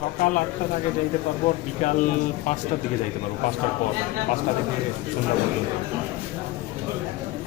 সকাল আটটার আগে যাইতে পারব আর বিকাল পাঁচটার দিকে যাইতে পারব পাঁচটার পর পাঁচটা থেকে সন্ধ্যা পর্যন্ত।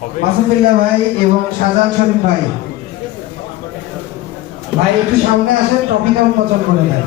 হবে? মাসুদুল্লাহ ভাই এবং শাহজাহান শরীফ ভাই। ভাই একটু সামনে আসেন টপিকটা উন্মোচন করে দেন।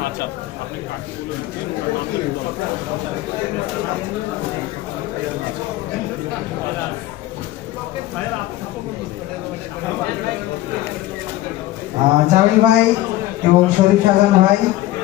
আচ্ছা আহ, জামিল ভাই এবং শরীফ শাহজাহান ভাই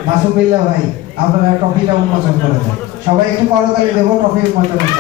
মাসুদুল্লাহ ভাই আপনারা টপিকটা উন্মোচন করে দেন সবাই একটু করতালি দেবো টপি উন্মোচনের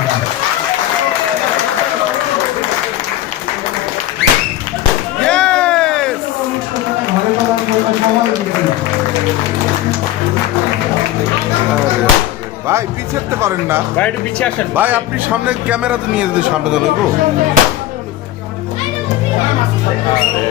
ভাই পিছাতে পারেন না ভাই একটু পিছিয়ে আসেন ভাই আপনি সামনে ক্যামেরা তো নিয়ে যেতে সামনে তো নেব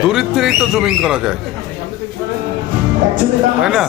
দূরের থেকেই তো জমিং করা যায় তাই না?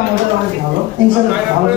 আমাদের অনেক ভালো ভালো।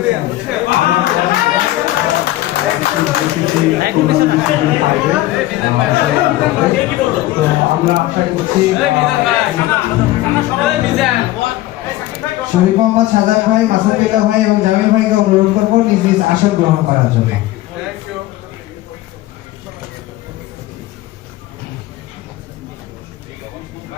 তো আমরা আশা করছি শরীফ মোহাম্মদ সাজাদ ভাই মাসুদুল্লাহ ভাই এবং জামিল ভাইকে অনুরোধ করব নিজ নিজ আসন গ্রহণ করার জন্য।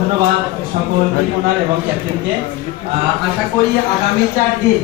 ধন্যবাদ সকল টিম এবং ক্যাপ্টেনকে। আশা করি আগামী চার দিন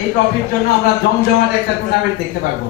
এই ট্রফির জন্য আমরা জমজমাট একটা টুর্নামেন্ট দেখতে পারব।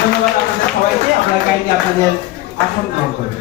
ধন্যবাদ আপনাদের সবাইকে। আমরা কাইন্ডলি আপনাদের আসন গ্রহণ করব